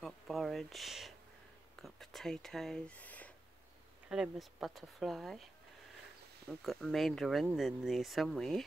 got borage, got potatoes. Hello, Miss Butterfly. We've got mandarin in there somewhere.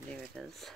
There it is.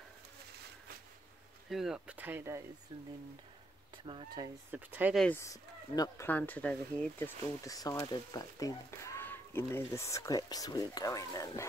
Then we've got potatoes and then tomatoes. The potatoes not planted over here, just all decided, but then, you know, the scraps were going in.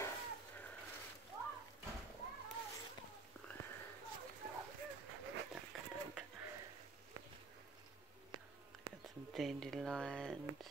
Dandelions,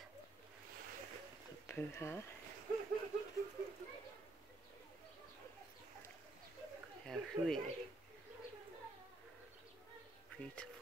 puha. Our hui. Beautiful.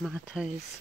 Tomatoes,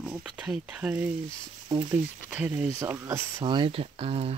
more potatoes. All these potatoes on this side uh,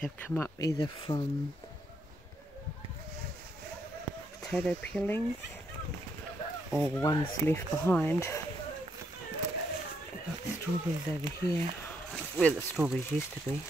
have come up either from potato peelings or ones left behind. Got strawberries over here, where the strawberries used to be.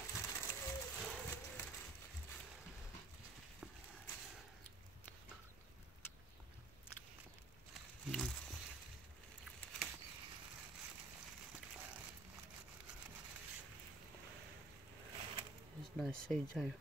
There's no seeds though.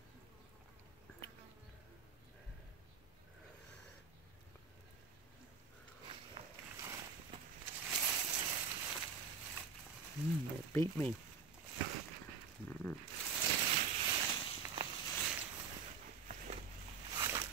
Mm, it beat me. Mm.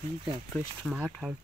These are fresh tomato.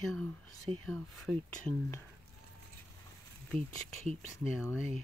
See how see how fruit and veg keeps now, eh?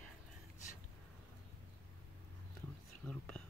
Little bit.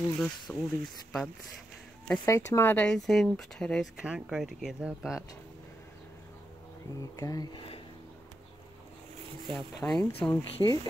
All this, all these spuds. They say tomatoes and potatoes can't grow together, but there you go. Here's our planes on cute.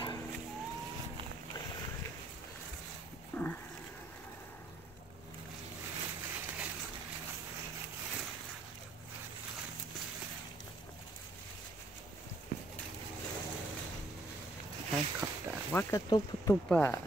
Waka tupa tupa.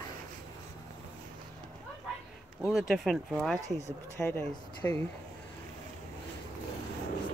All the different varieties of potatoes too.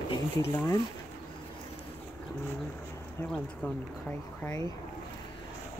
Dandelion. Mm, that one's gone cray cray.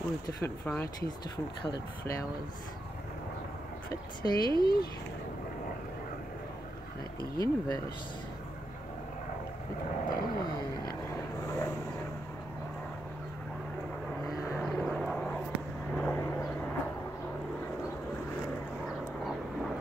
All the different varieties, different coloured flowers. Pretty. Like the universe. Look at that.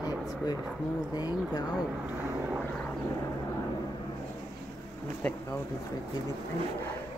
It's worth more than gold. Not that gold is worth everything,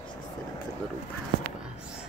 it's just that it's a little part of us.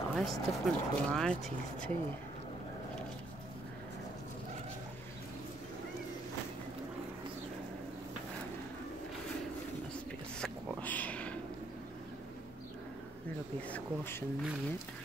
Oh, nice different varieties too. Must be a squash. There'll be squash in there.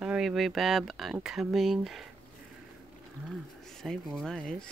Sorry, rhubarb, I'm coming. Oh, save all those.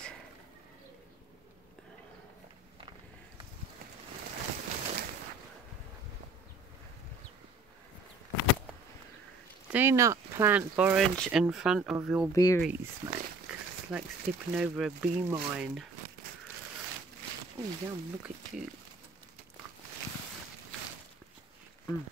Do not plant borage in front of your berries, mate. It's like stepping over a bee mine. Oh, yum, look at you. Mm.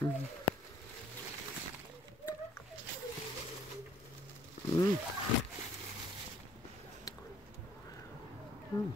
Mm. Mm. Mm.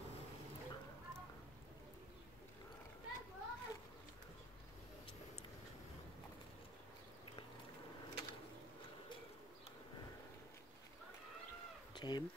Jam.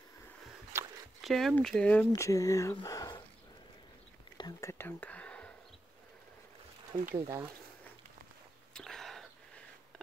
Jam, jam, jam. Danke, danke. Alhamdulillah.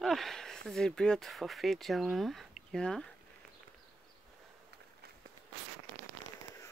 Oh, this is a beautiful feature, huh? Yeah.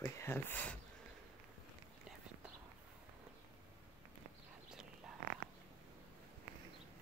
We have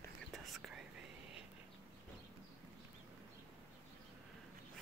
Look at this gravy.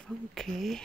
Funky.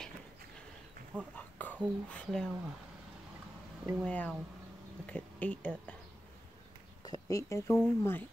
What a cool flower. Wow. I could eat it. Could eat it all, mate.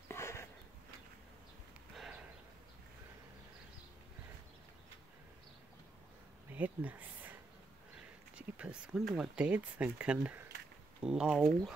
Madness. Jeepers, wonder what Dad's thinking. Lol.